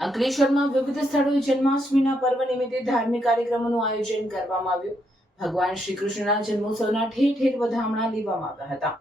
અંકલેશ્વરમાં વિવિધ સ્થળોએ જન્માષ્ટમીના પર્વ નિમિત્તે ધાર્મિક કાર્યક્રમોનું આયોજન કરવામાં આવ્યું. ભગવાન શ્રી કૃષ્ણના જન્મોત્સવના ઠેર ઠેર વધામણા લેવામાં આવ્યા હતા.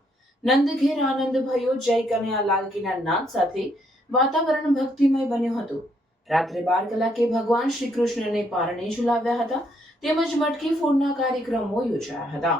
નંદઘેર આનંદ જય કનૈયા લાલકીના નાદ સાથે વાતાવરણ ભક્તિમય બન્યું હતું. રાત્રે બાર કલાકે ભગવાન શ્રી કૃષ્ણને પારણે ઝુલાવ્યા હતા તેમજ મટકી ફોડના કાર્યક્રમો યોજાયા હતા.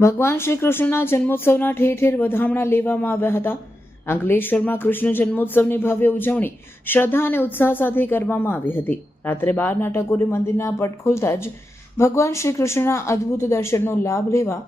ભગવાન શ્રી કૃષ્ણના જન્મોત્સવના ઠેર ઠેર વધામણા લેવામાં આવ્યા હતા. અંકલેશ્વરમાં કૃષ્ણ જન્મોત્સવની ભવ્ય ઉજવણી શ્રદ્ધા અને ઉત્સાહ સાથે કરવામાં આવી હતી. રાત્રે બારના ટકોરી મંદિરના પટ ખોલતા જ ભગવાન શ્રી કૃષ્ણના અદ્ભુત દર્શનનો લાભ લેવા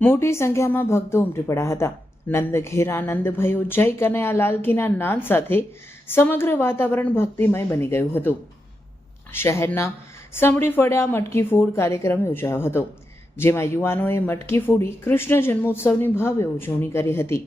મોટી સંખ્યામાં ભક્તો ઉમટી પડ્યા હતા. નંદ ઘેરા, નંદ ભયો, જય કનૈયા લાલકીના નાદ સાથે સમગ્ર વાતાવરણ ભક્તિમય બની ગયું હતું. શહેરના સમડી ફળ્યા મટકી ફોડ કાર્યક્રમ યોજાયો હતો, જેમાં યુવાનોએ મટકી ફોડી કૃષ્ણ જન્મોત્સવની ભવ્ય ઉજવણી કરી હતી.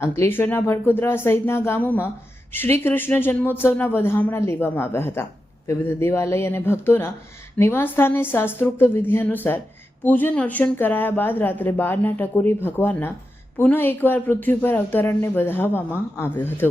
અંકલેશ્વરના ભડકુદરા સહિતના ગામોમાં શ્રી કૃષ્ણ જન્મોત્સવના વધામણા લેવામાં આવ્યા હતા. વિવિધ દેવાલય અને ભક્તોના નિવાસસ્થાને શાસ્ત્રોક્ત વિધિ અનુસાર પૂજન અર્ચન કરાયા બાદ રાત્રે બારના ટકોરી ભગવાનના પુનઃ એકવાર પૃથ્વી પર અવતરણને વધાવવામાં આવ્યો હતો.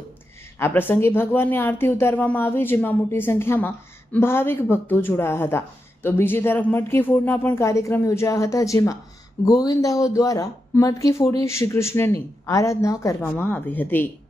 આ પ્રસંગે ભગવાનની આરતી ઉતારવામાં આવી, જેમાં મોટી સંખ્યામાં ભાવિક ભક્તો જોડાયા હતા. તો બીજી તરફ મટકી ફોડના પણ કાર્યક્રમ યોજાયા હતા, જેમાં ગોવિંદાઓ દ્વારા મટકી ફોડી શ્રીકૃષ્ણની આરાધના કરવામાં આવી હતી.